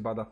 bada.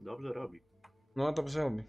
Dobrze robi. No dobrze robi.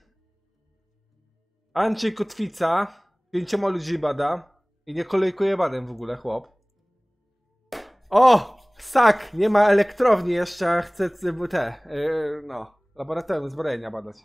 Andrzej Kotwica pięcioma ludzi bada i nie kolejkuje badem w ogóle, chłop. O! Sak! Nie ma elektrowni jeszcze, a chce te, yy, no, laboratorium zbrojenia badać.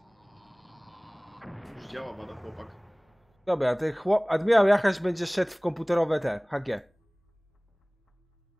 Już działa bada chłopak. Dobra, ten chłop, admirał Jachaś będzie szedł w komputerowe te, HG.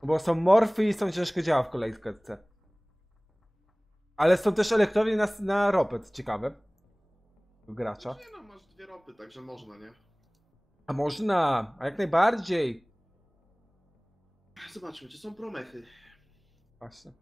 Bo są morfy i są ciężko działa w kolejce. Ale są też elektrownie na, na ropę, co ciekawe. Gracza. Nie no, masz dwie ropy, także można, nie? A można, a jak najbardziej. Zobaczmy, czy są promechy. Właśnie.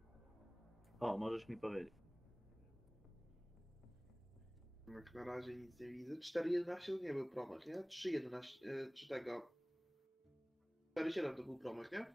O, możesz mi powiedzieć. Jak na razie nic nie widzę. 4.11 to nie był promech, nie? 3.11, yy, czy tego... 4.7 to był promech, nie?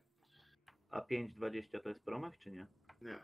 A 5.20 to jest promech, czy nie? Nie.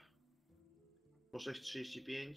Po 6.35,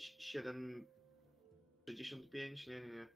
7.65, nie, nie, nie.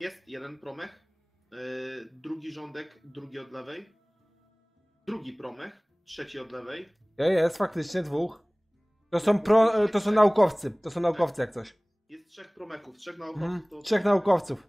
Jest jeden promech, yy, drugi rządek, drugi od lewej, drugi promech, trzeci od lewej, Ja jest faktycznie dwóch. To są pro, to są naukowcy. To są naukowcy jak coś. jest trzech promechów, trzech naukowców, Mhm. to Trzech naukowców.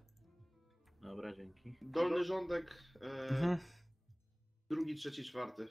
Dobra, dzięki. dolny rządek, yy, Mhm. drugi, trzeci, czwarty.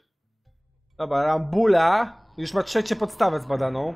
Dobra, Rambula już ma trzecie podstawę zbadaną.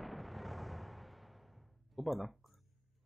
Ubada.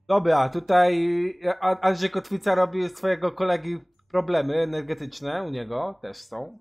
Dobra, tutaj A- Andrzej Kotwica robi swojego kolegi problemy energetyczne u niego, też są.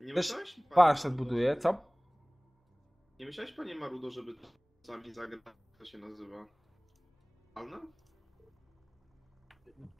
Nie Też myślałeś? panie Warsztat Marudo, buduje, co? Nie myślałeś, panie Marudo, żeby sami zagrać, jak to się nazywa? Alna?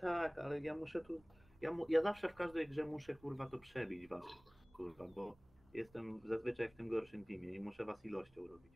Tak, ale ja muszę tu. Ja, mu, ja zawsze w każdej grze muszę kurwa to przebić was. Kurwa, bo jestem zazwyczaj w tym gorszym teamie i muszę was ilością robić.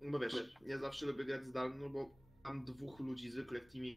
No bo wiesz, ja zawsze lubię grać zdalnie, no bo mam dwóch ludzi zwykle w teamie,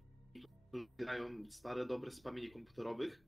którzy grają stare, dobre z pamięci komputerowych.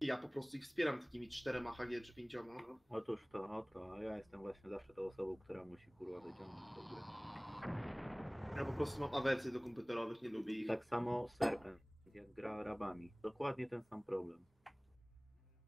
I ja po prostu ich wspieram takimi czterema HG czy pięcioma. Otóż to, oto, a ja jestem właśnie zawsze tą osobą, która musi kurwa wyciągnąć tę grę. Ja po prostu mam awersję do komputerowych, nie lubię ich. Tak samo Serpent, jak gra Arabami. Dokładnie ten sam problem.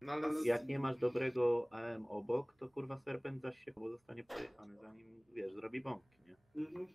No ale Jak nie masz dobrego AM obok, to kurwa Serpent zaś się bo zostanie przejechany zanim, wiesz, zrobi bombki, nie? Mhm.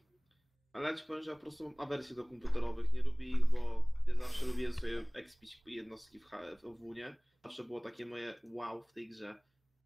Ale ja ci powiem, że ja po prostu mam awersję do komputerowych. Nie lubię ich, bo ja zawsze lubiłem sobie expić jednostki w HFW, nie? Zawsze było takie moje wow w tej grze.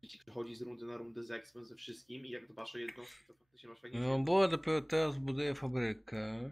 Że ci przechodzi z rundy na rundę z expem ze wszystkim i jak dbasz o jednostki, to faktycznie masz fajnie. No bo dopiero teraz buduje fabrykę.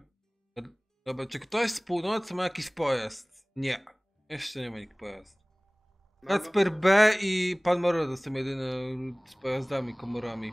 Dobra, czy ktoś z północy ma jakiś pojazd? Nie. Jeszcze nie ma nikt pojazd. No, Kacper no, B i Pan Morodo są jedyne z pojazdami, komorami.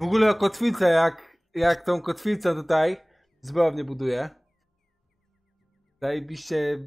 W ogóle kotwicę, jak, jak tą kotwicę tutaj zbrojownię buduje. Zajebiście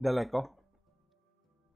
daleko.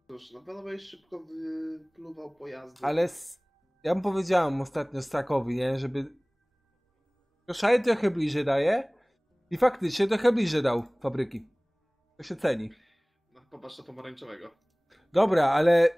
Cóż, na pewno będziesz szybko wypluwał pojazdy. Ale s- ja mu powiedziałem ostatnio Stakowi, nie, żeby Koszaj trochę bliżej daje i faktycznie trochę bliżej dał fabryki. To się ceni. No, popatrz na pomarańczowego. Dobra, ale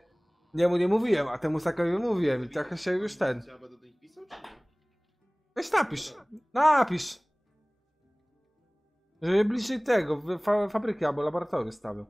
nie mu nie mówiłem, a temu Stakowi mówiłem i trochę się już ten. Ja będę Weź napisz, napisz. Żeby bliżej tego, w- fa fabryki albo laboratorium stawił.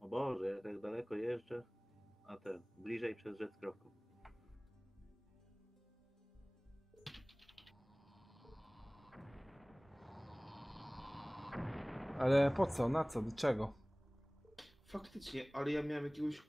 O Boże, ja tak daleko jeżdżę, a ten, bliżej przez rzec kroków. Ale po co, na co, do czego? Faktycznie, ale ja miałem jakiegoś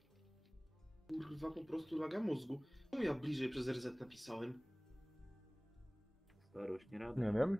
kurwa po prostu laga mózgu. Czemu ja bliżej przez RZ napisałem? Starość nie rada. Nie wiem.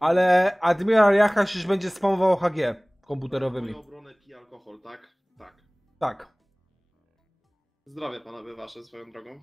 Ale admiral Jachaś już będzie spamował HG komputerowymi. Obronę pije alkohol, tak? Tak. Tak. Zdrowie panowie wasze swoją drogą.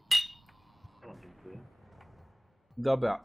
O, dziękuję. Dobra.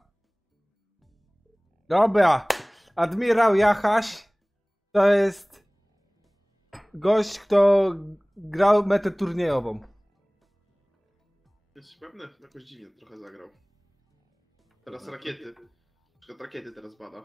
Dobra. Admirał Jachaś to jest gość, kto grał metę turniejową. Jesteś pewny? Jakoś dziwnie trochę zagrał. Teraz rakiety. Na przykład rakiety teraz bada.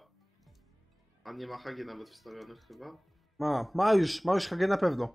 A nie ma HG nawet wstawionych chyba. Ma, ma już, ma już HG na pewno.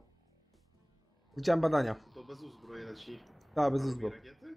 Widziałem badania. To bez uzbroi leci. Tak, bez Robi uzbro. rakiety?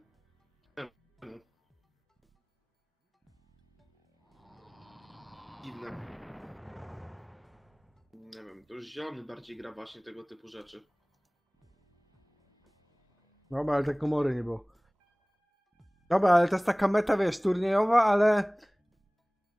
Dziwne. Nie wiem, to już zielony bardziej gra właśnie tego typu rzeczy. Dobra, ale tej komory nie było. Dobra, ale to jest taka meta, wiesz, turniejowa, ale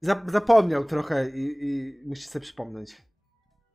zap- zapomniał trochę i, i musi sobie przypomnieć.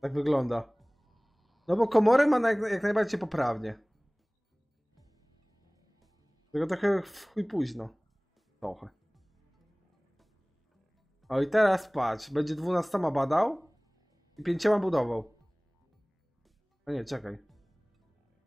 Tak wygląda. No bo komory ma jak, najbardziej poprawnie. Tylko trochę w chuj późno. Trochę. O i teraz patrz, będzie 12 badał i pięcioma budował. A nie, czekaj.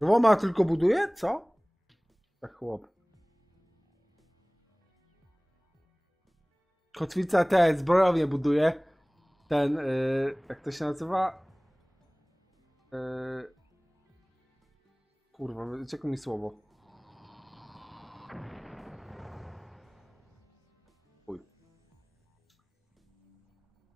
Dwoma tylko buduje? Co? Tak chłop. Kotwica ten, zbrojownię buduje. Ten, yy, jak to się nazywa? Yy, kurwa, uciekło mi słowo. Chuj.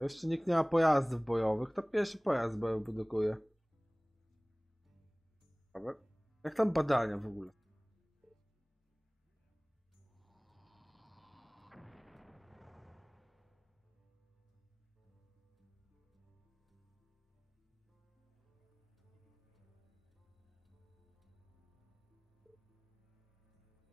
Jeszcze nikt nie ma pojazdów bojowych. To pierwszy pojazd bojowy produkuje. Ale jak tam badania w ogóle?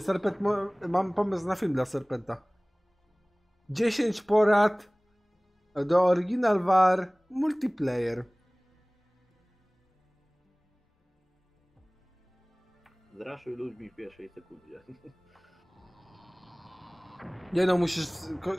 Serpent, mam pomysł na film dla Serpenta. 10 porad do Original War Multiplayer. Zraszuj ludźmi w pierwszej sekundzie. Nie no, musisz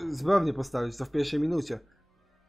zbrojnie postawić, to w pierwszej minucie.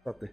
Co ty?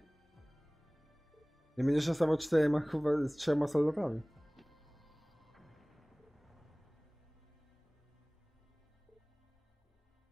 Nie będziesz nastawał czterema, chyba z trzema soldatami.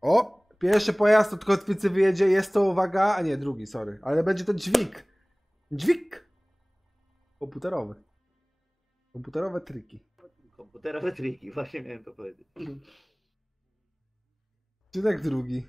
O! Pierwszy pojazd od kotwicy wyjedzie, jest to uwaga, a nie, drugi, sorry. Ale będzie to dźwig. Dźwig! Komputerowy. Komputerowe triki. Komputerowe triki, właśnie miałem to powiedzieć. Czynek drugi.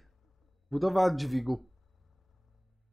Budowa dźwigu.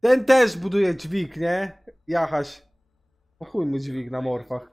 Ten też buduje dźwig, nie? Jachaś. O chuj mu dźwig na morfach.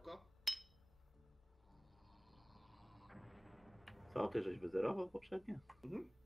Co, ty żeś wyzerował poprzednio? Mhm.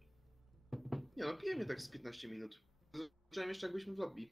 Nie no, pijemy tak z 15 minut. Zacząłem jeszcze jakbyśmy w lobby.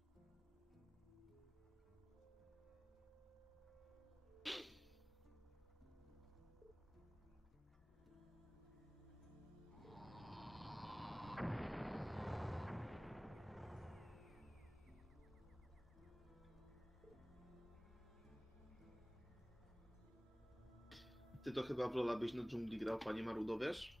To chyba w Lola byś na dżungli grał, panie Marudo, wiesz?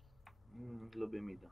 Mm, lubię mida.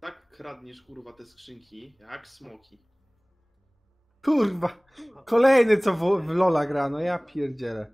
Tak kradniesz kurwa te skrzynki, jak smoki. Kurwa. Kolejny co w, w Lola gra, no ja pierdzielę.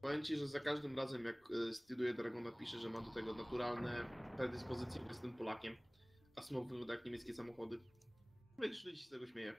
Powiem ci, że za każdym razem jak y, studiuję Dragona pisze, że ma do tego naturalne predyspozycje, bo jestem Polakiem, a smok wygląda jak niemieckie samochody. Większość ludzi się z tego śmieje.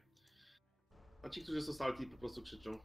A ci, którzy są salty po prostu krzyczą.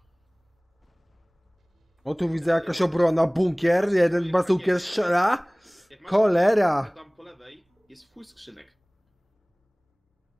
O tu widzę jakaś obrona, bunkier, jeden bazukier strzela. Jak masz Cholera. tam po lewej jest chuj skrzynek.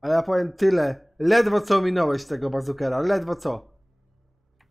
Ale ja powiem tyle. Ledwo co minąłeś tego bazukera, ledwo co.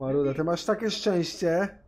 Maruda, ty masz takie szczęście.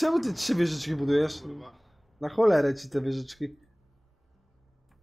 Czemu ty trzy wieżyczki budujesz? Kurwa. Na cholerę ci te wieżyczki.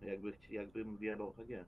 Jakby, jakbym wjebał HG.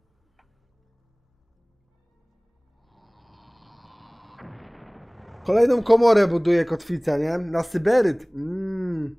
Kolejną komorę buduje kotwica, nie? Na Syberyt. Mmm.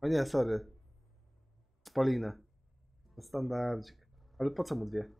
O nie, sorry. Spolinę. To standardzik. Ale po co mu dwie?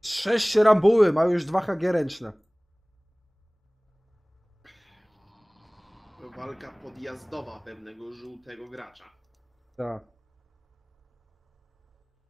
Sześć rambuły, ma już dwa HG ręczne. Walka podjazdowa pewnego żółtego gracza. Tak.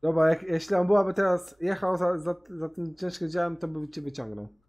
Dobra, jak, jeśli on byłaby teraz jechał za, za, za tym ciężkim działem, to by cię wyciągnął.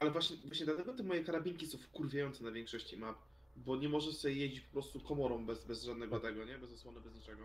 Ale właśnie, właśnie dlatego te moje karabinki są wkurwiające na większości map. Bo nie możesz sobie jeździć po prostu komorą bez, bez żadnego tego, nie? Bez osłony, bez niczego.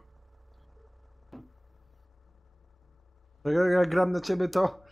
Tak jak ja gram na ciebie, to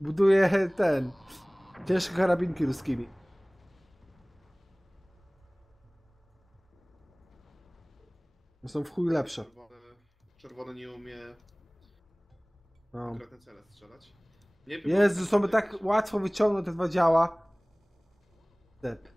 buduję ten. Ciężkie karabinki ruskimi. Są w chuj lepsze. Czerwony, czerwony nie umie No. konkretne cele strzelać. Nie Jezu, są tak łatwo wyciągnąć te dwa działa. Step.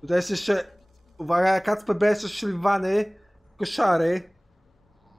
Tutaj jest jeszcze. Uwaga, Kacper B jest rozstrzeliwany. Koszary.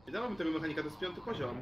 I dawamy tego mechanika, to jest piąty poziom.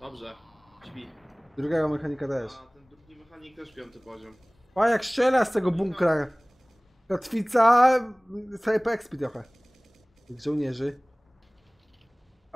Dobrze, śpi. Drugiego mechanika też. A ten drugi mechanik też piąty poziom. A jak strzela z tego bunkra. Kotwica sobie poexpi trochę. Tych żołnierzy.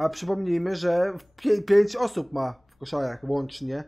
A przypomnijmy, że pięć osób ma w koszarach łącznie.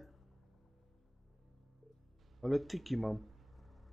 Ale tiki mam.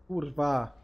Kurwa.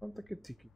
Mam takie tiki.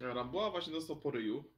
Ramboa właśnie dostał po ryju.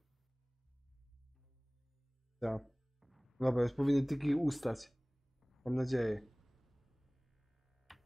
Tak. Dobra, już powinny tiki ustać. Mam nadzieję.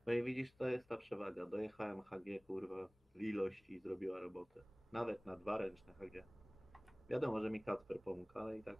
No i widzisz, to jest ta przewaga. Dojechałem HG, kurwa, w ilości i zrobiła robotę. Nawet na dwa ręczne HG. Wiadomo, że mi Kacper pomógł, ale i tak.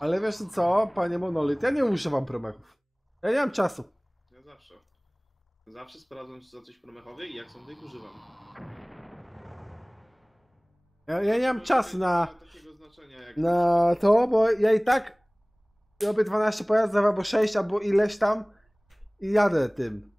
Ale wiesz co, panie Monolit, ja nie używam promechów. Ja nie mam czasu. Ja zawsze. Zawsze sprawdzam czy za coś promechowy i jak są, to ich używam. Ja, ja nie mam czasu na, takiego znaczenia jak... na to, bo ja i tak robię 12 pojazdów, albo 6, albo ileś tam i jadę tym.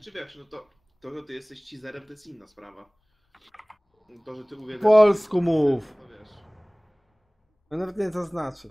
Czy wiesz, no to, to, że ty jesteś cheeserem, to jest inna sprawa. To, że ty uwielbiasz... polsku mów. To wiesz. Ja nawet nie wiem co znaczy.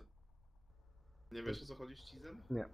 Nie wiesz o co chodzi z cheesem? Nie.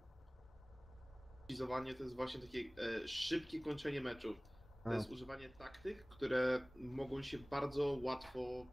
Cheezowanie to jest właśnie takie e, szybkie kończenie meczu. To A. jest używanie taktyk, które mogą się bardzo łatwo.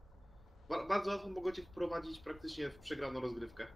Ba bardzo łatwo mogą cię wprowadzić praktycznie w przegraną rozgrywkę.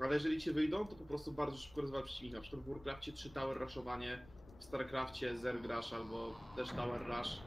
Ale jeżeli cię wyjdą, to po prostu bardzo szybko rozwala przeciwnika. Na przykład w Warcrafcie 3 Tower Rushowanie, w Starcrafcie Zerg Rush albo też Tower Rush.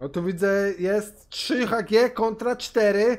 No tu widzę, jest 3 HG kontra 4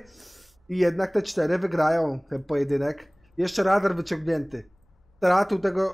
i jednak te 4 wygrają ten pojedynek. Jeszcze radar wyciągnięty. Straty tego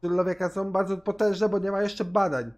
człowieka są bardzo potężne, bo nie ma jeszcze badań.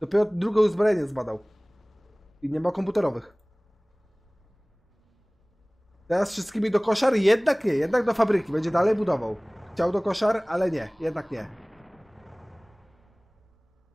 Dopiero drugie uzbrojenie zbadał. I nie ma komputerowych. Teraz wszystkimi do koszar? Jednak nie, jednak do fabryki. Będzie dalej budował. Chciał do koszar, ale nie, jednak nie.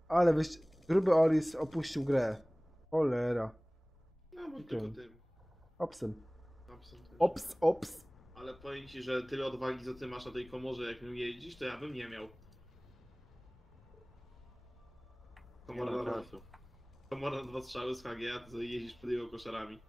Ale wyś... Gruby Olis opuścił grę. Cholera. No bo tylko tym. Absolutnie. Ops, ops. Ale powiem ci, że tyle odwagi, co ty masz na tej komorze, jak nią jeździsz, to ja bym nie miał. Nie Komora ma na dwa strzały z HG, a ty sobie jeździsz pod jego koszarami.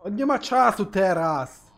On nie ma czasu teraz.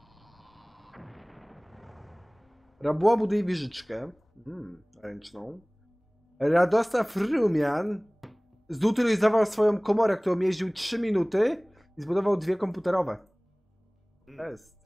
Rabuła buduje wieżyczkę. Hmm, ręczną. Radosław Rumian zutylizował swoją komorę, którą jeździł 3 minuty i zbudował dwie komputerowe. To Mm. jest.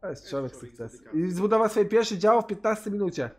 To jest człowiek sukces. I zbudował swoje pierwsze działo w 15 minucie.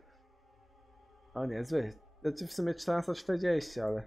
O nie, zły. Znaczy w sumie 14.40, ale...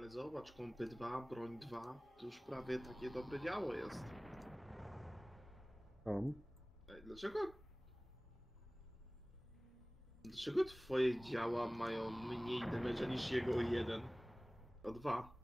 Ale zobacz, kompy 2, broń 2, to już prawie takie dobre działo jest. Um. Ej, dlaczego? Dlaczego twoje działa mają mniej damage niż jego o 1? O 2.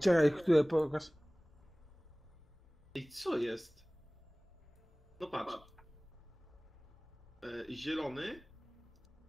Czekaj, które pokaż. Ej, co jest? No patrz. E, zielony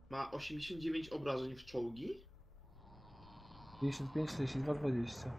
ma 89 obrażeń w czołgi, 55, 42, 20.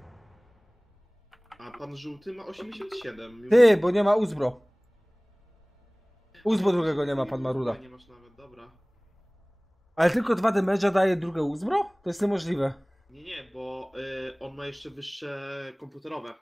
a pan żółty ma 87. mimo- Ty, bo nie ma uzbro. Uzbro drugiego nie ma, pan Maruda. Nie masz nawet, dobra. Ale tylko dwa damage'a daje drugie uzbro? To jest niemożliwe. Nie, nie, bo y, on ma jeszcze wyższe komputerowe.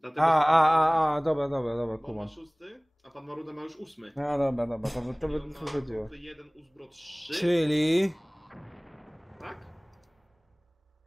Dlatego A, a, a, a, dobra, dobra, dobra, Bo on ma kumam. szósty, a pan Maruda ma już ósmy. A, dobra, dobra, to, by- to by chodziło. jeden uzbro 3, Czyli...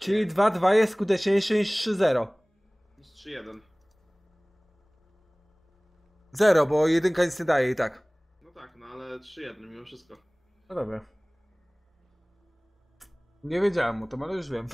Czyli 2-2 jest skuteczniejszy niż 3-0. Niż 3-1. 0, bo jedynka nic nie daje i tak. No tak, no ale 3-1 mimo wszystko. No dobra. Nie wiedziałem o tym, ale już wiem.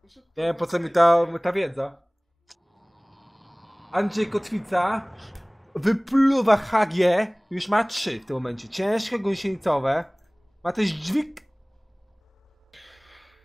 Znaczy, Nie wiem po co mi jest- ta, ta wiedza. Andrzej Kotwica wypluwa HG, już ma trzy w tym momencie. Ciężkie gąsienicowe. Ma też dźwig.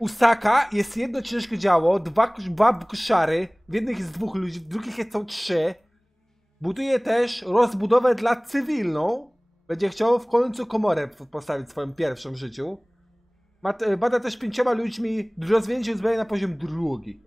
Usaka jest jedno ciężkie działo, dwa, dwa koszary. W jednych jest dwóch ludzi, w drugich są trzy. Buduje też rozbudowę dla cywilną. Będzie chciał w końcu komorę postawić swoją pierwszą w życiu. T- bada też pięcioma ludźmi rozwinięcie uzbrojenia na poziom drugi.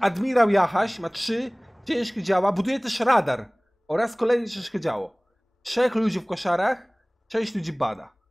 Admirał Jachaś ma trzy ciężkie działa, buduje też radar oraz kolejne ciężkie działo. Trzech ludzi w koszarach, sześć ludzi bada.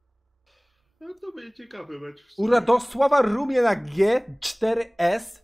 No to będzie ciekawy mecz. U. Radosława Rumie na G4S.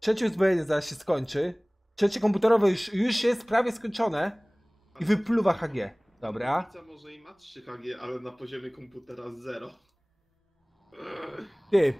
Trzecie uzbrojenie zaraz się skończy. Trzecie komputerowe już, już jest prawie skończone. I wypluwa HG. Dobra. Może i ma 3 HG, ale na poziomie komputera 0. Ty.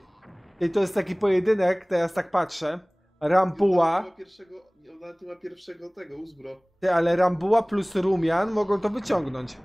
I to jest taki pojedynek, teraz tak patrzę. Rambuła. Ona pierwszego, ona nawet nie ma pierwszego tego uzbro. Ty, ale Rambuła plus Rumian mogą to wyciągnąć.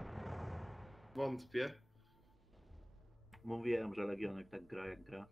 Wątpię. Mówiłem, że Legionek tak gra jak gra.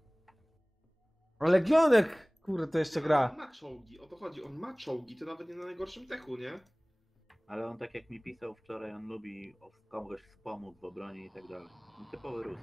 A Legionek, kurde, to jeszcze On gra. ma czołgi, o to chodzi, on ma czołgi, to nawet nie na najgorszym techu, nie? Ale on tak jak mi pisał wczoraj, on lubi o- komuś wspomóc w obronie i tak dalej. No, typowy Rus.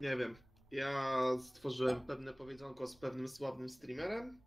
Nie wiem. Ja stworzyłem pewne powiedzonko z pewnym sławnym streamerem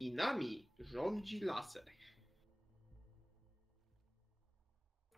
i nami rządzi laser.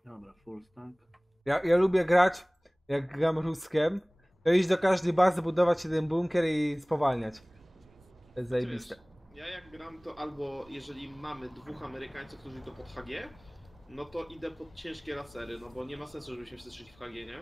Dobra, full stack. Ja, ja lubię grać, jak gram Ruskiem. To iść do każdej bazy, budować jeden bunkier i spowalniać. To jest zajebiste. Wiesz, Ja jak gram to albo jeżeli mamy dwóch Amerykańców, którzy idą pod HG, no to idę pod ciężkie lasery, no bo nie ma sensu, żebyśmy wszyscy szli w HG, nie?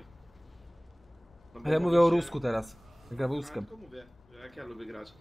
No Ale mówię o się- Rusku teraz. Ja gram Ale Ruskiem. to mówię, jak ja lubię grać.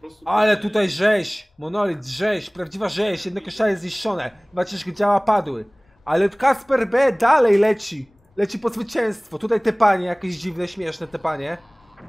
Prostu Ale tutaj rzeź, monolit, rzeź, prawdziwa rzeź, jedne koszary zniszczone, dwa ciężkie działa padły. Ale Kasper B dalej leci, leci po zwycięstwo. Tutaj te panie, jakieś dziwne, śmieszne te panie.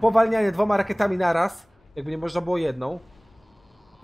Powalnianie dwoma rakietami naraz, jakby nie można było jedną.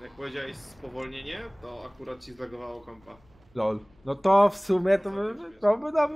Jak powiedziałeś spowolnienie, to akurat ci zlagowało kompa. Lol. No to w sumie to by, to by, to by,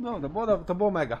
no, to było, to było mega.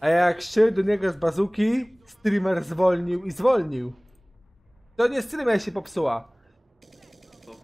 A jak się do niego z bazuki, streamer zwolnił i zwolnił. To nie streamer się popsuła.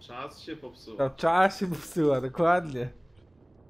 Czas się popsuł. To czas się popsuła, dokładnie.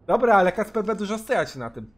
Dobra, ale Kasper B dużo strać na tym.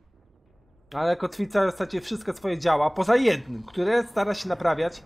Ale kotwica straci wszystkie swoje działa, poza jednym, które stara się naprawiać.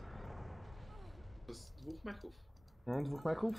Z dwóch mechów. No, dwóch meków.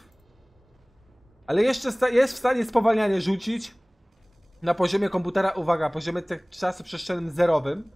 Ale jeszcze jest w stanie spowalnianie rzucić. Na poziomie komputera, uwaga, poziomie te- czasu przestrzennym zerowym.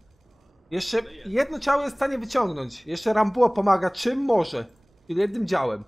Jeszcze jedno ciało jest w stanie wyciągnąć. Jeszcze Rambuła pomaga czym może. Czyli jednym działem.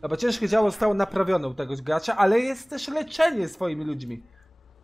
Dobra, ciężkie działo zostało naprawione u tego gracza, ale jest też leczenie swoimi ludźmi.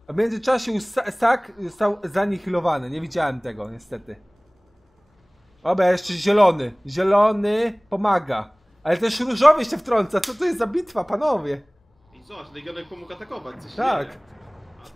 A w międzyczasie Sak został zanihilowany. Nie widziałem tego, niestety. Dobra, jeszcze zielony. Zielony pomaga. Ale też różowy się wtrąca. Co to jest za bitwa, panowie? I zobacz, Legionek pomógł atakować, coś Tak.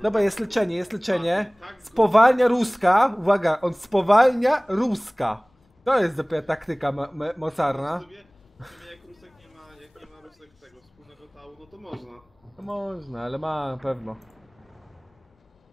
Dobra, jest leczenie, jest leczenie. Tak, Spowalnia Ruska. Uwaga, on spowalnia Ruska. To jest dopiero taktyka mo- mo- mocarna. W sumie, w sumie jak Rusek nie ma, jak nie ma Rusek tego wspólnego tału, no to można. No można, ale ma na pewno.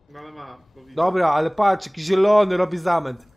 No ale ma, bo widzę. Dobra, ale patrz, jaki zielony robi zamęt.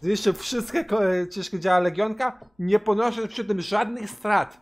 Zniszczył wszystkie e, ciężkie działa Legionka, nie ponosząc przy tym żadnych strat.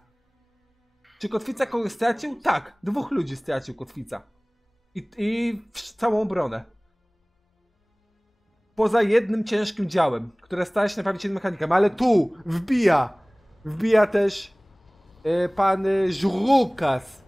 Czy kotwica kogoś stracił? Tak, dwóch ludzi stracił kotwica. I, i całą obronę. Poza jednym ciężkim działem, które stara się naprawić jednym mechanikiem, ale tu wbija. Wbija też e, pan Żrukas.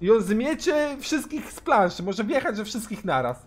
I on zmiecie wszystkich z planszy. Może wjechać we wszystkich naraz.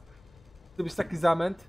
To być taki zamęt.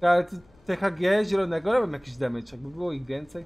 Ale THG zielonego robią jakiś damage, jakby było ich więcej.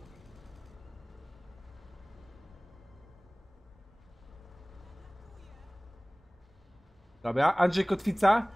Dobra, Andrzej Kotwica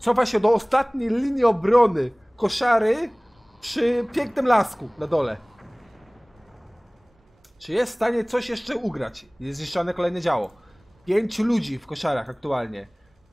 cofa się do ostatniej linii obrony. Koszary przy pięknym lasku na dole. Czy jest w stanie coś jeszcze ugrać? Jest zniszczone kolejne działo. Pięciu ludzi w koszarach aktualnie.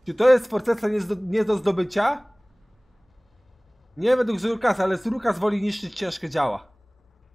Czy to jest forteca nie, nie do zdobycia? Nie według Zurkasa, ale Zurkas woli niszczyć ciężkie działa.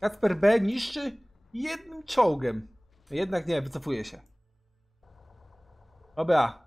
Kacper B niszczy jednym czołgiem. Jednak nie, wycofuje się. Dobra.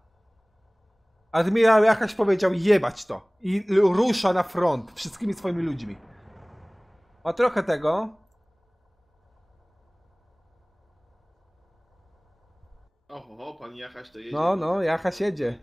Admirał jakaś powiedział jebać to. I rusza na front wszystkimi swoimi ludźmi. Ma trochę tego. Oho, pan Jachaś to jedzie. No, no, Jachaś jedzie.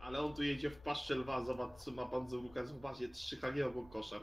Ale on tu jedzie w paszcze lwa, zobacz co ma pan za Łukasz w bazie, 3 HG obok koszar.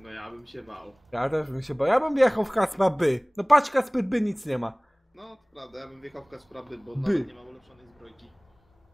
No ja bym się bał. Ja też bym się bał. Ja bym jechał w Kaspa by. No patrz, Kasper by nic nie ma. No, to prawda, ja bym wjechał w Kaspraby, bo By. nawet nie mam ulepszonej zbrojki.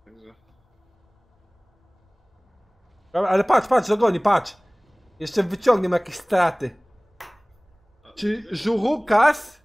Także... Ale patrz, patrz, dogoni, patrz. Jeszcze wyciągniemy jakieś straty. Czy Żurukas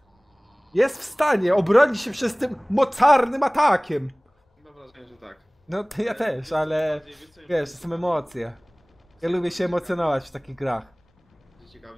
jest w stanie obronić się przez tym mocarnym atakiem? Mam wrażenie, że tak. No to ja też, ale wiesz, to są emocje. Ja lubię się emocjonować w takich grach.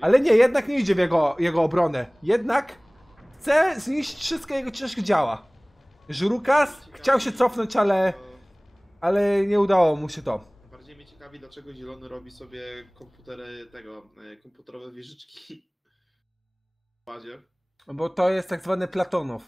Ale nie, jednak nie idzie w jego, jego obronę. Jednak chce zniszczyć wszystkie jego ciężkie działa. Żurukas chciał się cofnąć, ale, ale nie udało mu się to. Bardziej mnie ciekawi, dlaczego Zielony robi sobie komputery tego, e, komputerowe wieżyczki w bazie, Bo to jest tak zwany Platonow.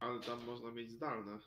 ale tam można mieć zdalne.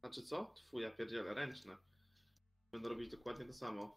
Znaczy co? Twój, ja pierdzielę, ręczne. Będę robić dokładnie to samo.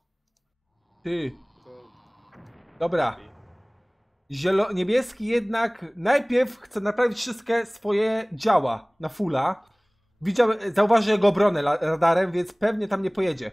Ty, Tylko... dobra. Zielo niebieski jednak najpierw chce naprawić wszystkie swoje działa na fulla. Widział, zauważył jego obronę radarem, więc pewnie tam nie pojedzie.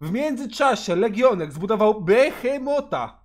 W międzyczasie Legionek zbudował Behemota.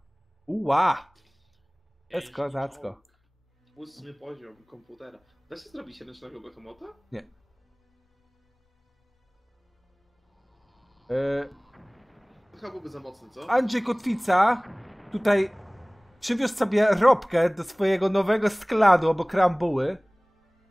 Uła. Jest Ej, kozacko. czołg. Ósmy poziom komputera. Da się zrobić ręcznego behemota? Nie. To chyba byłby za mocny, co? Andrzej Kotwica tutaj przywiózł sobie robkę do swojego nowego skladu obok Rambuły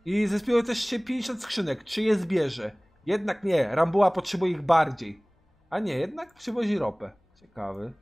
i zespiło też się 50 skrzynek. Czy je zbierze? Jednak nie, Rambuła potrzebuje ich bardziej. A nie, jednak przywozi ropę. Ciekawy.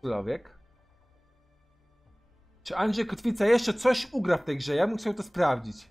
Człowiek. Czy Andrzej Kotwica jeszcze coś ugra w tej grze? Ja bym chciał to sprawdzić.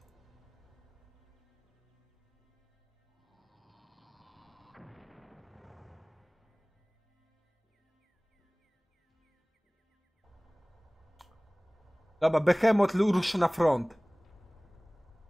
Dobra, Behemoth ruszył na front.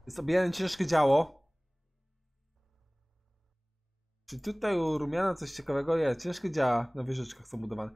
Jest objęte ciężkie działo. Czy tutaj u Rumiana coś ciekawego jest? Ciężkie działa na wieżyczkach są budowane.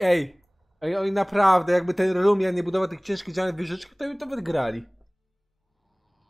Ej! Ej, oni naprawdę, jakby ten Rumian nie budował tych ciężkich dział na wieżyczkach, to by to wygrali.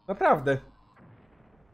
Naprawdę.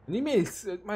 Nie mieli... s- Ma...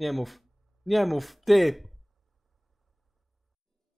Nie mów. Nie mów. Ty.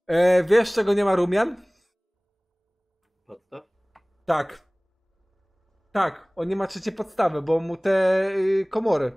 E, wiesz czego nie ma Rumian? Podstaw? Tak. Tak, on nie ma trzeciej podstawy, bo mu te y, komory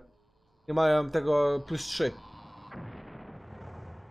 nie mają tego plus 3.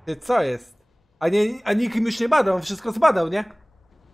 Ty, co jest? A, nie, a nikt już nie badał, on wszystko zbadał, nie?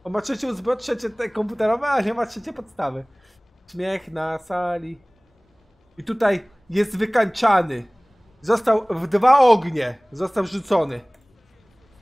On ma trzecią zbro, trzecie te komputerowe, a nie ma trzeciej podstawy. Śmiech na sali. I tutaj jest wykańczany. Został w dwa ognie. Został rzucony.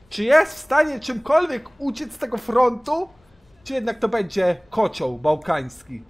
Czy jest w stanie czymkolwiek uciec z tego frontu? Czy jednak to będzie kocioł bałkański?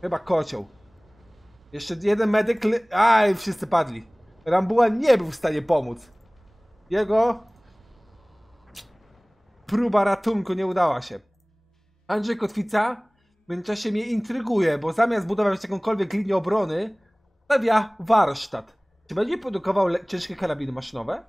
Chyba kocioł. Jeszcze jeden medyk. Aj, wszyscy padli. Rambuła nie był w stanie pomóc. Jego próba ratunku nie udała się. Andrzej Kotwica w międzyczasie mnie intryguje, bo zamiast budować jakąkolwiek linię obrony, stawia warsztat. Czy będzie produkował ciężkie karabiny maszynowe?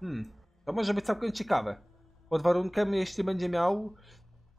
Hmm, to może być całkiem ciekawe. Pod warunkiem, jeśli będzie miał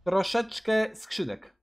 troszeczkę skrzynek.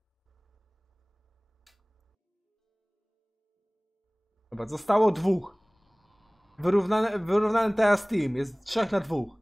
Dobra, zostało dwóch. Wyrównane, wyrównany teraz team. Jest trzech na dwóch.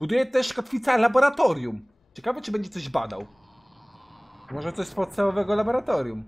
Buduje też kotwica laboratorium. Ciekawe, czy będzie coś badał. Może coś z podstawowego laboratorium.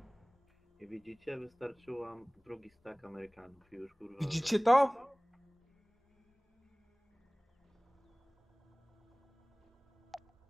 I widzicie, wystarczyło nam drugi stak Amerykanów i już kurwa. Widzicie to?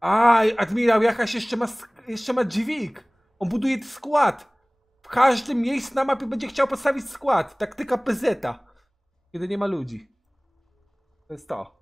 Aj, admirał jakaś jeszcze ma, jeszcze ma dźwig. On buduje skład. Każdym miejscu na mapie będzie chciał postawić skład. Taktyka PZ. Kiedy nie ma ludzi. To jest to.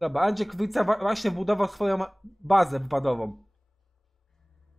Dobra, Andrzej Kwica właśnie budował swoją bazę wypadową.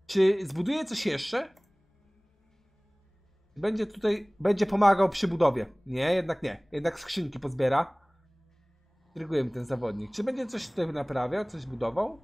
Czy zbuduje coś jeszcze? Będzie tutaj, będzie pomagał przy budowie. Nie, jednak nie. Jednak skrzynki pozbiera. Intryguje ten zawodnik. Czy będzie coś tutaj naprawiał? Coś budował?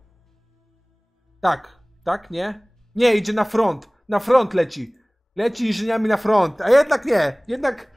Tak. Tak, nie? Nie, idzie na front. Na front leci. Leci inżyniami na front, a jednak nie. Jednak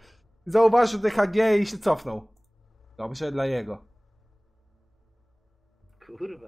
zauważył DHG i się cofnął. Dobrze dla jego. Kurwa,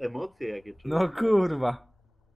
emocje jakie czuję. No kurwa.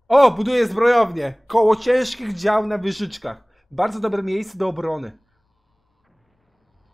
O, buduje zbrojownię. Koło ciężkich dział na wyżyczkach. Bardzo dobre miejsce do obrony.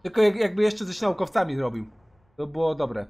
Tylko jak, jakby jeszcze coś naukowcami zrobił. To było dobre.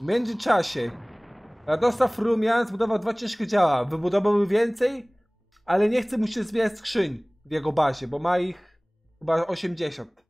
W międzyczasie Radosław Rumian zbudował dwa ciężkie działa. Wybudowałby więcej, ale nie chce mu się zbierać skrzyń w jego bazie, bo ma ich chyba 80.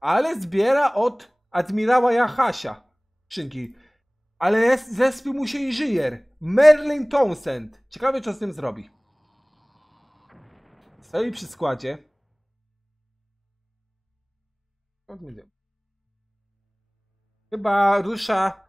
Ale zbiera od admirała Jachasia skrzynki. Ale jest- zespił mu się inżynier. Merlin Townsend. Ciekawe, co z tym zrobi. Stoi przy składzie. Chyba rusza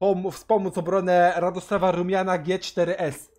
pom- wspomóc obronę Radosława Rumiana G4S.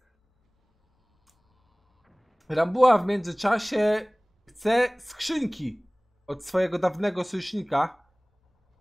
Rambuła w międzyczasie chce skrzynki od swojego dawnego sojusznika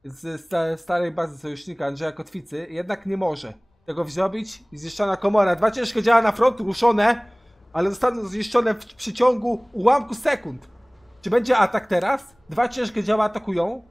z sta starej bazy sojusznika Andrzeja Kotwicy, jednak nie może tego zrobić. Zniszczona komora. Dwa ciężkie działa na front ruszone, ale zostaną zniszczone w przeciągu ułamku sekund. Czy będzie atak teraz? Dwa ciężkie działa atakują.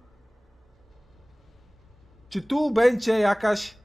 Czy tu będzie jakaś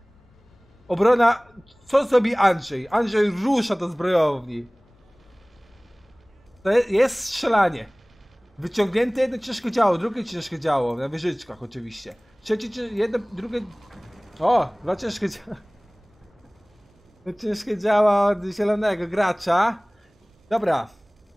obrona? Co zrobi Andrzej? Andrzej rusza do zbrojowni. To je- jest strzelanie. Wyciągnięte jedno ciężkie działo, drugie ciężkie działo, na wyżyczkach oczywiście. Trzecie, jedno, drugie... O, dwa ciężkie działa. Ciężkie działa od zielonego gracza. Dobra,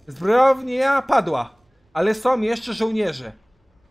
zbrojownia padła, ale są jeszcze żołnierze.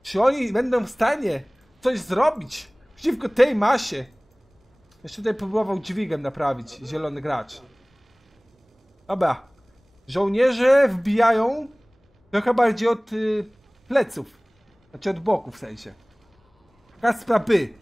Czy oni będą w stanie coś zrobić przeciwko tej masie? Jeszcze tutaj próbował dźwigiem naprawić zielony gracz. Dobra, żołnierze wbijają Trochę bardziej od y, pleców. Znaczy od boku w sensie. Kaspra by.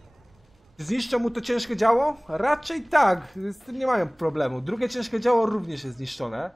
Zniszczą mu to ciężkie działo? Raczej tak. Z tym nie mają problemu. Drugie ciężkie działo również jest zniszczone.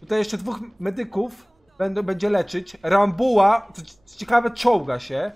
Tutaj jeszcze dwóch medyków będą, będzie leczyć. Rambuła, co ciekawe, czołga się.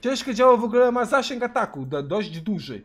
Ciężkie działo w ogóle ma zasięg ataku, do, dość duży.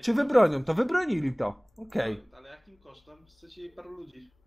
Czy wybronią to? Wybronili to. Okej. Ale jakim kosztem? Chcecie paru ludzi.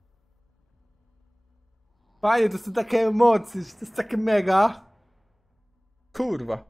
Panie, to są takie emocje, to jest takie mega. Kurwa.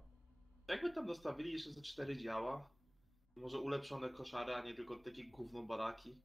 Jakby tam dostawili jeszcze ze cztery działa? Może ulepszone koszary, a nie tylko takie gówno baraki?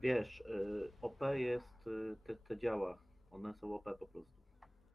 Wiesz, y, OP jest y, te, te działa. One są OP po prostu.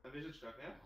Na wieżyczkach, nie?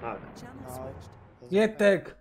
Tak. Channel switched. Mietek,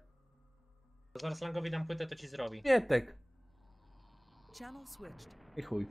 Zaraz Langowi dam płytę, to ci zrobi. Mietek. Channel switched. I chuj.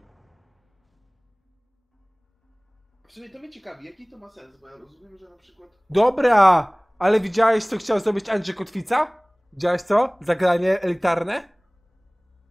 Przynajmniej to mnie ciekawi, jaki to ma sens, bo ja rozumiem, że na przykład... Dobra, ale widziałeś co chciał zrobić Andrzej Kotwica? Widziałeś co? Zagranie elitarne?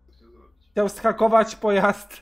Co chcę zrobić? Chciał schakować pojazd.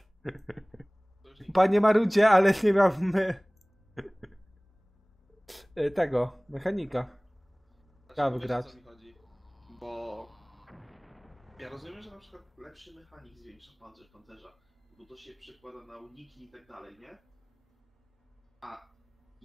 Panie Marudzie, ale nie miał my... e, tego, mechanika. Gracz. co mi chodzi? Bo... Ja rozumiem, że na przykład lepszy mechanik zwiększa pancerz pancerza, bo to się przekłada na uniki i tak dalej, nie? A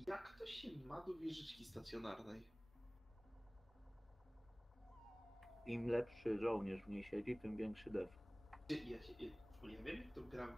jak to się ma do wieżyczki stacjonarnej? Im lepszy żołnierz w niej siedzi, tym większy def. Ja, ja, ja, wiem, jak to gra,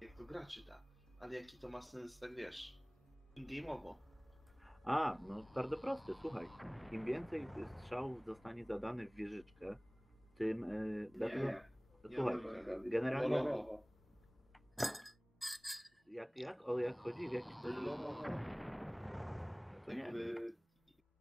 jak to gra czyta, ale jaki to ma sens, tak wiesz, in-game'owo. A, no bardzo prosty, słuchaj. Im więcej strzałów zostanie zadane w wieżyczkę, tym y, będą... Słuchaj, generalnie jak, jak, o jak chodzi, w jaki sposób? To nie. Jakby,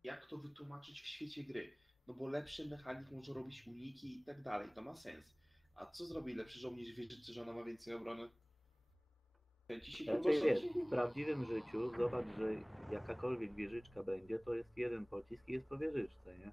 jak to wytłumaczyć w świecie gry? No bo lepszy mechanik może robić uniki i tak dalej, to ma sens. A co zrobi lepszy żołnierz wieżycy, że ona ma więcej obrony? Kręci się Raczej kurwa wiesz, w prawdziwym życiu zobacz, że jakakolwiek wieżyczka będzie, to jest jeden pocisk i jest po wieżyczce, nie?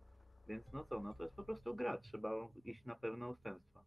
Więc no co, no to jest po prostu gra, trzeba iść na pewne ustępstwa.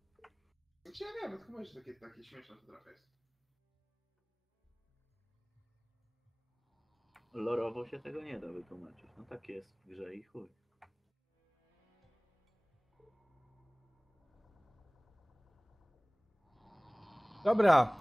Znaczy ja wiem, tylko mówię, że takie, takie śmieszne to trochę jest. Lorowo się tego nie da wytłumaczyć, no tak jest w grze i chuj. Dobra.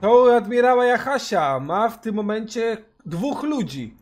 To admirała Jachasia ma w tym momencie dwóch ludzi.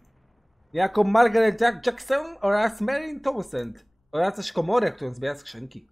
Jako Margaret Jack Jackson oraz Marilyn Townsend. Oraz też komorę, którą zbiera skrzynki.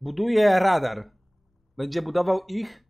Buduje radar. będzie budował ich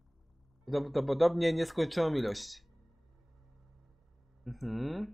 prawdopodobnie nieskończoną ilość. Mhm.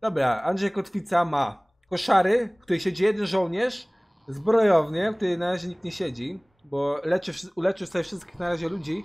Dobra, Andrzej Kotwica ma koszary, w której siedzi jeden żołnierz, zbrojownię, w której na razie nikt nie siedzi, bo leczy, uleczył sobie wszystkich na razie ludzi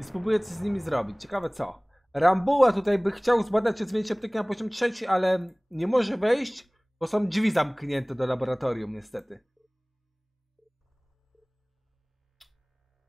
i spróbuje coś z nimi zrobić. Ciekawe co. Rambuła tutaj by chciał zbadać rozwinięcie apteki na poziom trzeci, ale nie może wejść, bo są drzwi zamknięte do laboratorium niestety.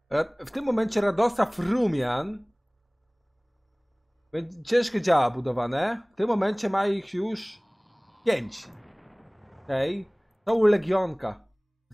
Ra- W tym momencie Radosław Rumian będzie- ciężkie działa budowane. W tym momencie ma ich już pięć. Okej. To u Legionka.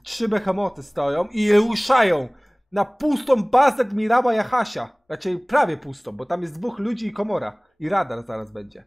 Trzy behemoty stoją i ruszają na pustą bazę admirała Jachasia. Raczej prawie pustą, bo tam jest dwóch ludzi i komora. I radar zaraz będzie.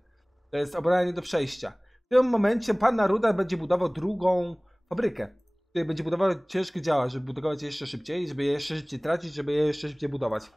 To jest obrona nie do przejścia. W tym momencie pan Naruda będzie budował drugą fabrykę. Której będzie budował ciężkie działa, żeby budować je jeszcze szybciej, żeby je jeszcze szybciej tracić, żeby je jeszcze szybciej budować.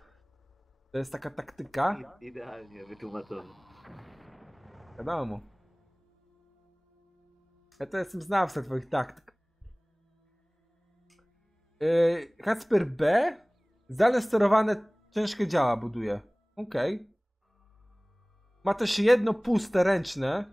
To jest taka taktyka. Idealnie wytłumaczone. Wiadomo. Ja to jestem znawcą twoich taktyk. Yy, Kacper B. Zdalnie sterowane ciężkie działa buduje. Okej. Ma też jedno puste ręczne,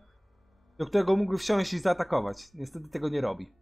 do którego mógłby wsiąść i zaatakować. Niestety tego nie robi.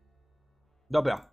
Dobra.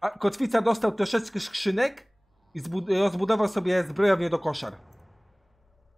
A Kotwica dostał troszeczkę skrzynek i zbud- rozbudował sobie zbrojownię do koszar.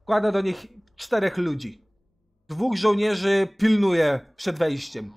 Wkłada do nich czterech ludzi. Dwóch żołnierzy pilnuje przed wejściem.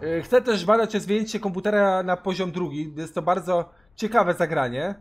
Yy, Chcę też badać rozwinięcie komputera na poziom drugi. Jest to bardzo ciekawe zagranie.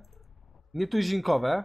Nietuzinkowe.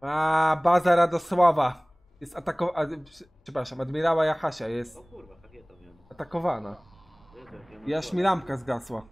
A baza Radosława jest atakowana. Przepraszam, admirała Jachasia jest miałem. atakowana. I aż mi lampka zgasła.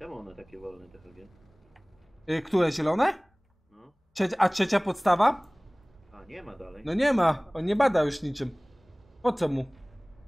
Czemu one takie wolne te HG? Yy, które zielone? No. Trzecia, a trzecia podstawa? A nie ma dalej. No nie ma, on nie bada już niczym. Po co mu?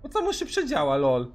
Po co mu się przedziała, lol?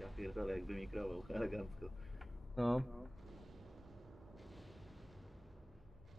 Ja pierdolę jakby mikrował, elegancko. No.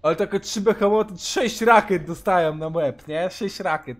Ale takie trzy behemoty, sześć rakiet dostają na łeb, nie? Sześć rakiet.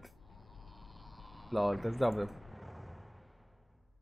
Lol, to jest dobre.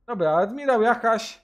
Dobra, admirał Jakaś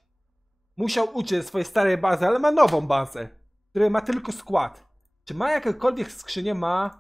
musiał uciec swojej starej bazy, ale ma nową bazę, której ma tylko skład. Czy ma jakiekolwiek skrzynię? Ma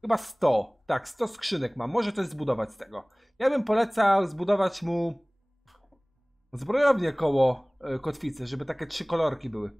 chyba 100. Tak, 100 skrzynek ma. Może coś zbudować z tego. Ja bym polecał zbudować mu zbrojownię koło e, kotwicy, żeby takie trzy kolorki były.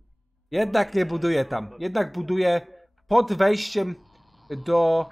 Jednak nie buduje tam. Jednak buduje pod wejściem do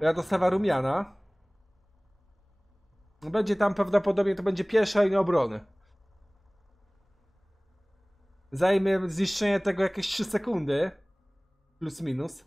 Radosława Rumiana. Będzie tam prawdopodobnie to będzie pierwsza linia obrony. Zajmie zniszczenie tego jakieś 3 sekundy. Plus minus.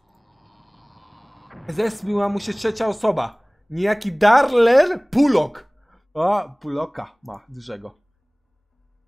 Zesmiła mu się trzecia osoba. Niejaki Darler Pulok. O, Puloka ma dużego.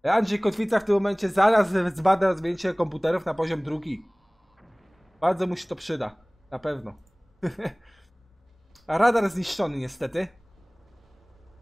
Andrzej Kotwica w tym momencie zaraz zbada rozwinięcie komputerów na poziom drugi. Bardzo mu się to przyda. Na pewno. A radar zniszczony niestety.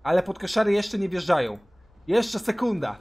Ale podkoszary jeszcze nie wjeżdżają. Jeszcze sekunda.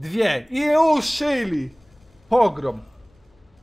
Dwie. I uszyli. Pogrom.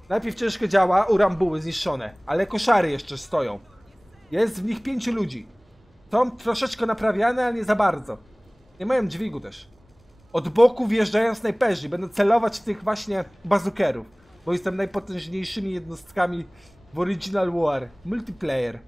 Najpierw ciężko działa, u Rambuły zniszczone. Ale koszary jeszcze stoją. Jest w nich pięciu ludzi. Są troszeczkę naprawiane, ale nie za bardzo. Nie mają dźwigu też. Od boku wjeżdżają snajperzy, będą celować w tych właśnie bazukerów, bo jestem najpotężniejszymi jednostkami w Original War. Multiplayer.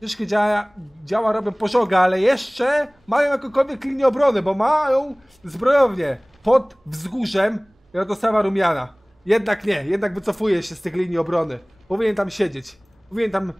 Ciężkie działa, działa robią pożoga, ale jeszcze mają jakąkolwiek linię obrony, bo mają zbrojownię pod wzgórzem Radosława Rumiana. Jednak nie, jednak wycofuje się z tych linii obrony. Powinien tam siedzieć. Powinien tam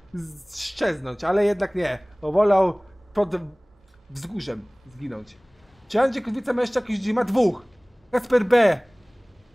szczeznąć, ale jednak nie. Bo wolał pod wzgórzem zginąć. Czy Andrzej Kotwica ma jeszcze jakiś ma dwóch? Kasper B.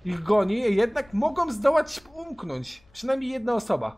Ich goni, jednak mogą zdołać umknąć. Przynajmniej jedna osoba.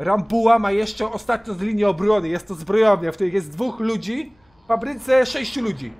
Rambuła ma jeszcze ostatnią z linii obrony. Jest to zbrojownia, w której jest dwóch ludzi. W fabryce sześciu ludzi.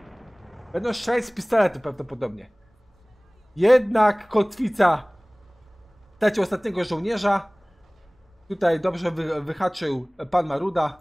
Będą strzelać z pistoletu prawdopodobnie. Jednak Kotwica stracił ostatniego żołnierza. Tutaj dobrze wy, wyhaczył pan Maruda.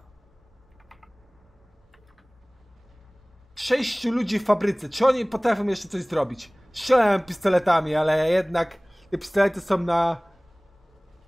Sześciu ludzi w fabryce. Czy oni potrafią jeszcze coś zrobić? Strzelają pistoletami, ale jednak te pistolety są na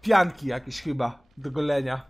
pianki jakieś chyba do golenia.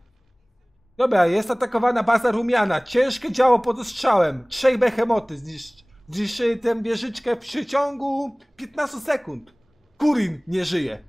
Dobra, jest atakowana baza rumiana. Ciężkie działo pod ostrzałem. Trzej behemoty zniszcz... Zniszczyli tę wieżyczkę w przeciągu 15 sekund. Kurin nie żyje.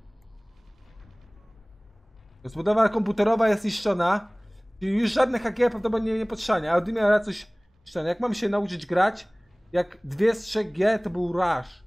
Rozbudowa komputerowa jest niszczona. Już żadne hakiera prawdopodobnie nie potrzebne. Audi miała coś niszczone. Jak mam się nauczyć grać? Jak dwie z 3G to był rush.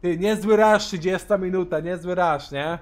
Ty, niezły rush, 30 minuta, niezły rush, nie?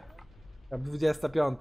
Jak 25.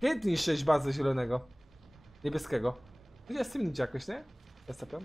Kiedy ty niszczyłeś bazę zielonego? Niebieskiego. 20 minut jakoś, nie? 25.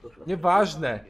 Proszę, Nieważne.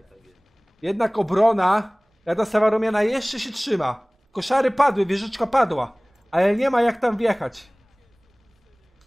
Jednak obrona Jada Sawaromiana jeszcze się trzyma. Koszary padły, wieżyczka padła. Ale nie ma jak tam wjechać.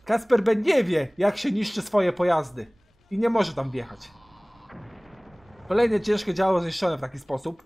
Kasper Ben nie wie, jak się niszczy swoje pojazdy. I nie może tam wjechać. Kolejne ciężkie działo zniszczone w taki sposób.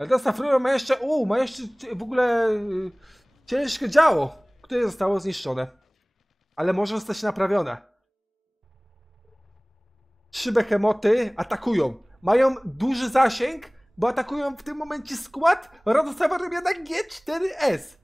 Jada Sawaromiana ma jeszcze, u, ma jeszcze w ogóle y, ciężkie działo, które zostało zniszczone. Ale może zostać naprawione. Trzy behemoty atakują. Mają duży zasięg, bo atakują w tym momencie skład Radosława Rybiana G4S.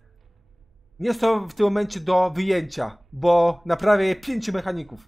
Nie są w tym momencie do wyjęcia, bo naprawia je pięciu mechaników.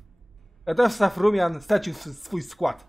Radosław Rumian stracił sw- swój skład.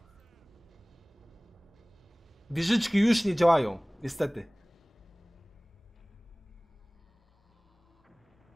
Wieżyczki już nie działają, niestety.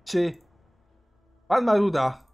Czy pan Maruda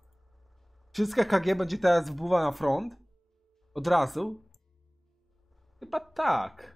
wszystkie KG będzie teraz wypływał na front? Od razu? Chyba tak.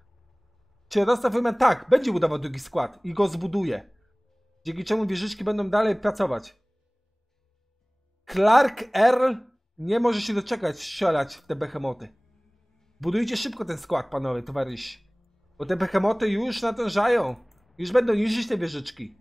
Czy Rostov Wyman tak, będzie budował drugi skład i go zbuduje. Dzięki czemu wieżyczki będą dalej pracować. Clark Earl nie może się doczekać strzelać w te behemoty. Budujcie szybko ten skład, panowie, towarzyszy. Bo te behemoty już natężają. Już będą niszczyć te wieżyczki.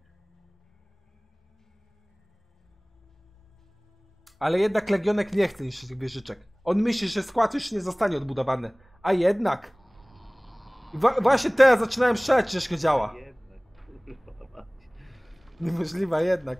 Ale jednak Legionek nie chce niszczyć tych wieżyczek. On myśli, że skład już nie zostanie odbudowany. A jednak. Wa- właśnie teraz zaczynałem strzelać, ciężko działa. Niemożliwa jednak.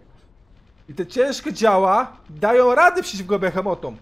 I te ciężkie działa dają rady przeciwko behemotom.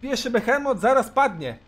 Pierwszy behemot zaraz padnie.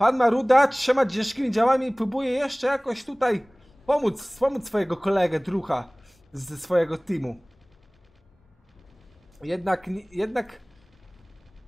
Pan Maruda trzema ciężkimi działami próbuje jeszcze jakoś tutaj pomóc, wspomóc swojego kolegę drucha ze swojego teamu. Jednak, jednak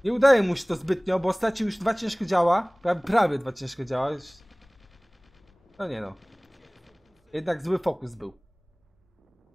nie udaje mu się to zbytnio, bo stracił już dwa ciężkie działa. Prawie, prawie dwa ciężkie działa. No nie no. Jednak zły fokus był.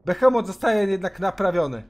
Behemoth zostaje jednak naprawiony.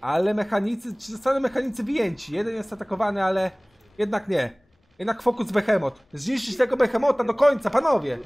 Ale mechanicy, zostaną mechanicy wyjęci? Jeden jest atakowany, ale jednak nie. Jednak fokus Behemoth. Zniszczyć tego Behemota do końca, panowie!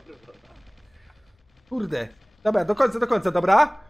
Kurde. Dobra, do końca, do końca, dobra?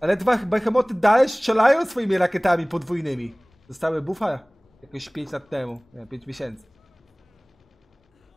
Ale dwa Behemoty dalej strzelają swoimi rakietami podwójnymi. Zostały bufa jakoś 5 lat temu, nie, 5 miesięcy.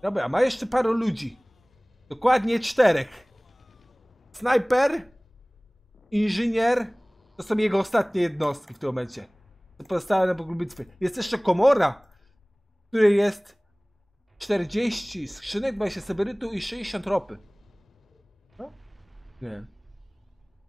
Dobra, ma jeszcze paru ludzi. Dokładnie czterech. Snajper, inżynier, to są jego ostatnie jednostki w tym momencie. Pozostałe na bitwy. Jest jeszcze komora, w której jest 40 skrzynek, 20 seberytu i 60 ropy. No? Nie.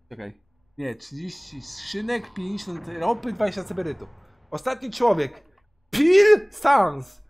Czekaj. Nie, 30 skrzynek, 50 ropy, 20 seberytu. Ostatni człowiek. Pil Sans.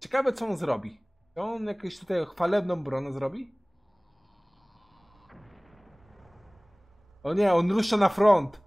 Ciekawe co on zrobi. Czy on jakąś tutaj chwalebną bronę zrobi? O nie, on rusza na front.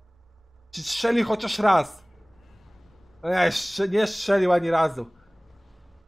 Czy strzeli chociaż raz? No nie, strze- nie strzelił ani razu.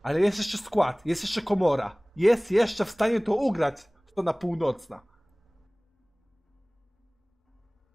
Ale jest jeszcze skład, jest jeszcze komora. Jest jeszcze w stanie to ugrać. Strona północna.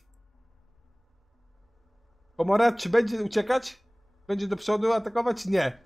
Komora, czy będzie uciekać? Będzie do przodu atakować? Nie.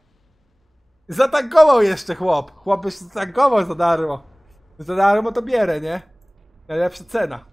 Zatankował jeszcze chłop. Chłop jeszcze zatankował za darmo. Za darmo to bierę, nie? Najlepsza cena.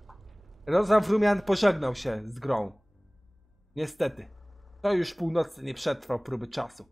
Rozaf Rumian pożegnał się z grą. Niestety. To już północny nie przetrwał próby czasu.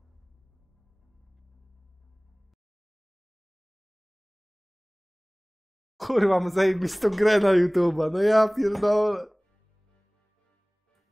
Kurwa, mam zajebistą grę na YouTube'a. No ja pierdolę.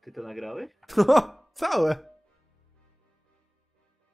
Ty to nagrałeś? No, całe.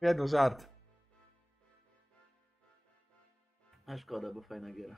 Jedno żart. A szkoda, bo fajna giera.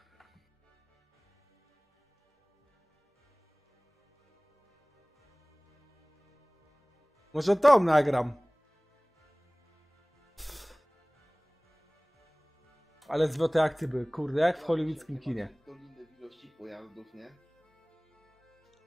Może tą nagram. Ale zwroty akcji były, kurde, jak w hollywoodzkim kinie. Pojazdów, nie?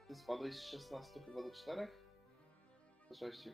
Ty spadłeś z 16 chyba do 4? Do 6.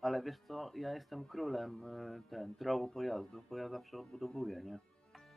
Ale wiesz co, ja jestem królem y, ten, trołu pojazdów, bo ja zawsze odbudowuję, nie?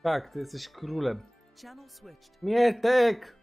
Tak, ty jesteś królem. Channel switched. Mietek!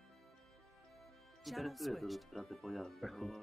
Interesuje to do straty pojazdu, Echo. bo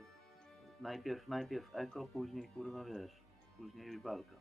najpierw, najpierw eko, później kurwa wiesz, później walka.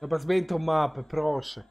Dobra, zmień tą mapę, proszę.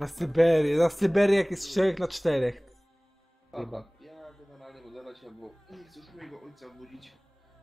Na Syberię, na Syberię jak jest 4 na 4. Chyba. Dobra, ja generalnie modela się, bo nie chcę już mojego ojca budzić,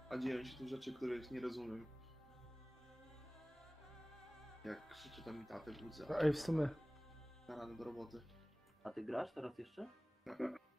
a dzieją się tu rzeczy, których nie rozumiem. Jak krzyczy tam mi tatę budzę, Ej, w sumie. na rano do roboty. A ty grasz teraz jeszcze?